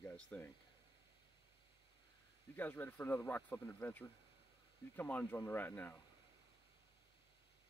you guys think? You guys ready for another rock flipping adventure? You come on and join me right now.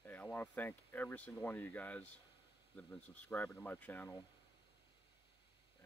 Hey, I want to thank every single one of you guys that have been subscribing to my channel.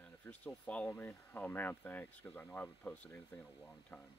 And if you're still following me, oh man, thanks, because I know I haven't posted anything in a long time.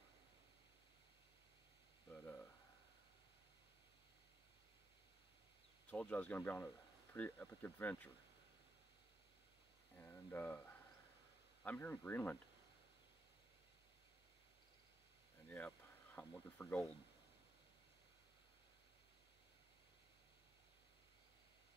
But, uh, told you I was going to be on a pretty epic adventure. And, uh, I'm here in Greenland. And yep, I'm looking for gold.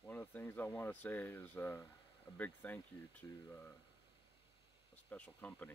One of the things I want to say is uh, a big thank you to uh, a special company,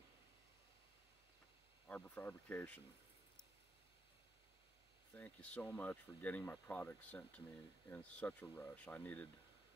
Arbor Fabrication. Thank you so much for getting my product sent to me in such a rush. I needed,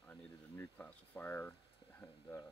I needed a new classifier, and uh,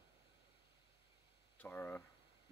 Tara,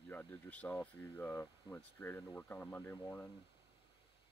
you outdid yourself. You uh, went straight into work on a Monday morning.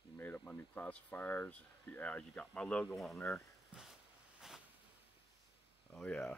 You made up my new classifiers. Yeah, you got my logo on there. Oh yeah.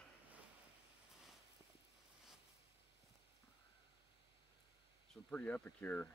So pretty epic here.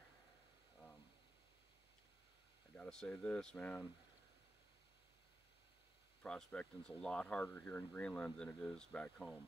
Um, I gotta say this, man. Prospecting's a lot harder here in Greenland than it is back home.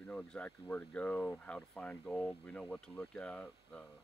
We know exactly where to go, how to find gold. We know what to look at. Uh,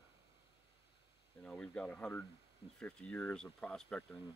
you know, we've got 150 years of prospecting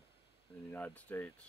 in the United States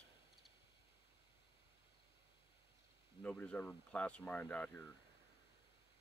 nobody's ever placer mined out here.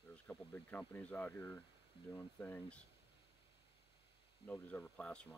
There's a couple big companies out here doing things. Nobody's ever placer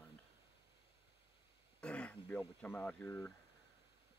be able to come out here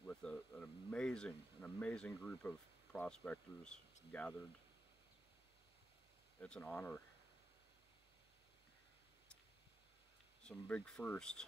with a, an amazing, an amazing group of prospectors gathered. It's an honor. Some big first.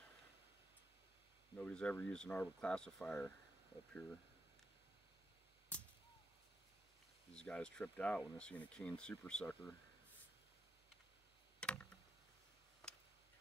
Nobody's ever used an arbor classifier up here. These guys tripped out when they seen a Keene Super Sucker.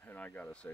And I gotta say,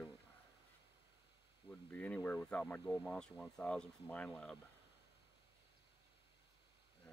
wouldn't be anywhere without my Gold Monster 1000 from Minelab.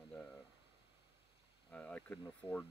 And uh, I, I couldn't afford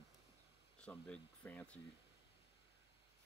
some big fancy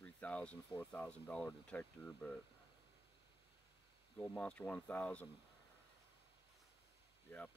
$3,000, $4,000 detector, but Gold Monster 1000, yep,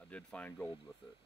I did find gold with it.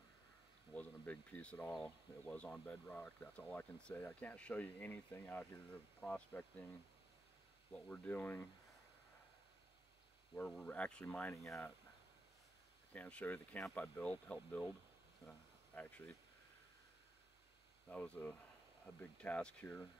It wasn't a big piece at all. It was on bedrock. That's all I can say. I can't show you anything out here prospecting, what we're doing, where we're actually mining at. I can't show you the camp I built, helped build, uh, actually. That was a, a big task here.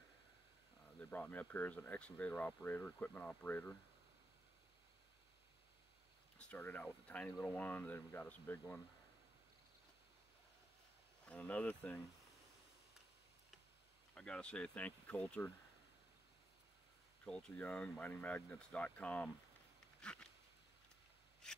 Uh, they brought me up here as an excavator operator, equipment operator. Started out with a tiny little one, then we got us a big one. And another thing, I gotta say thank you Colter. Colter Young, miningmagnets.com.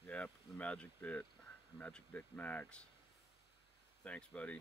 Yep, the magic bit, magic bit max. Thanks buddy.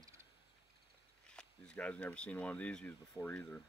These guys never seen one of these used before either.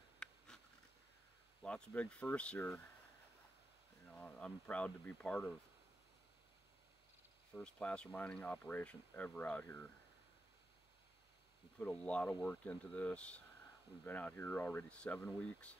Lots of big firsts here. You know, I'm proud to be part of First placer mining operation ever out here. We put a lot of work into this. We've been out here already seven weeks.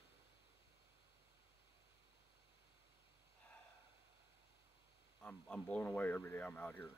I'm, I'm blown away every day I'm out here.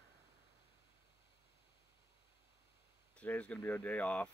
Today's going to be a day off.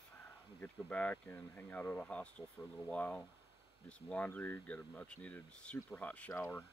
We get to go back and hang out at a hostel for a little while, do some laundry, get a much needed super hot shower.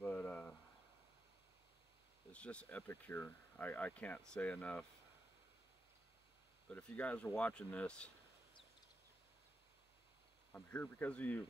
But uh, it's just epic here. I, I can't say enough. But if you guys are watching this, I'm here because of you.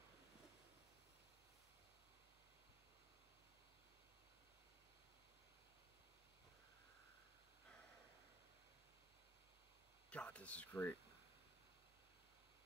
This is great.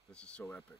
This is so epic.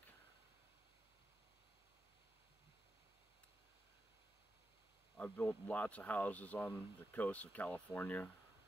I've built lots of houses on the coast of California,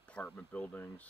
apartment buildings,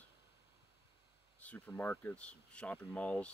supermarkets, shopping malls.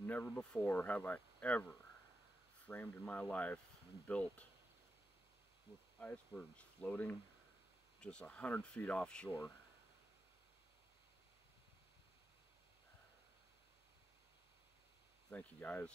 Never before have I ever framed in my life and built with icebergs floating just a hundred feet offshore. Thank you guys.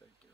Thank you.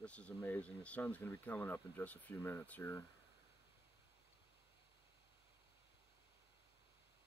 This is amazing. The sun's going to be coming up in just a few minutes here.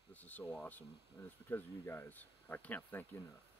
This is so awesome. And it's because of you guys. I can't thank you enough.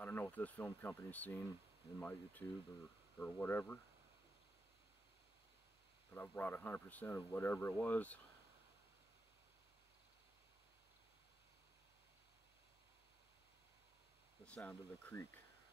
I don't know what this film company's seen in my YouTube or, or whatever. But I've brought 100% of whatever it was. The sound of the creek.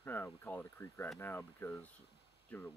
Yeah, we call it a creek right now because give it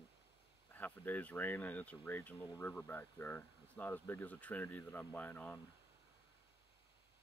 half a day's rain and it's a raging little river back there. It's not as big as a Trinity that I'm buying on.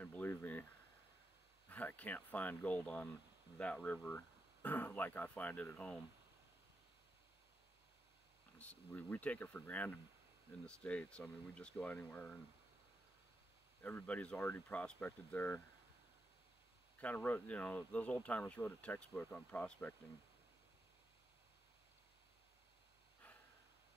And believe me, I can't find gold on that river like I find it at home. We, we take it for granted in the States. I mean, we just go anywhere and everybody's already prospected there. Kind of wrote, you know, those old timers wrote a textbook on prospecting.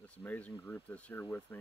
This amazing group that's here with me,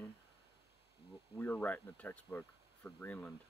we are writing a textbook for Greenland.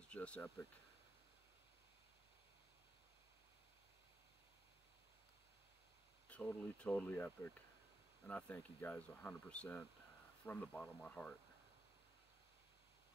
Is just epic. Totally, totally epic. And I thank you guys 100% from the bottom of my heart.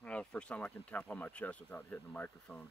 Uh, first time I can tap on my chest without hitting a microphone.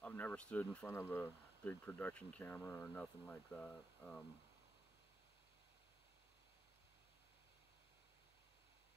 I've never stood in front of a big production camera or nothing like that. Um,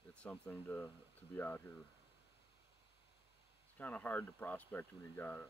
it's something to, to be out here kind of hard to prospect when you got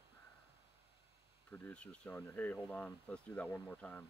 producers telling you, hey, hold on, let's do that one more time.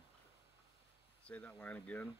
Say that line again.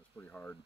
It's pretty hard.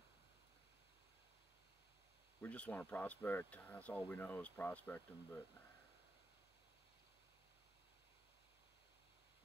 We just want to prospect. That's all we know is prospecting, but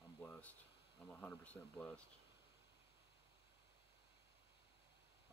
I'm blessed. I'm 100% blessed.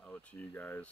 I owe it to you guys,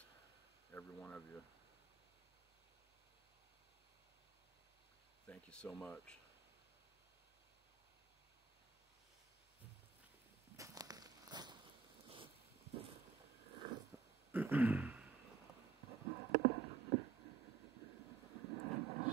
every one of you. Thank you so much.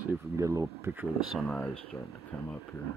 See if we can get a little picture of the sunrise starting to come up here.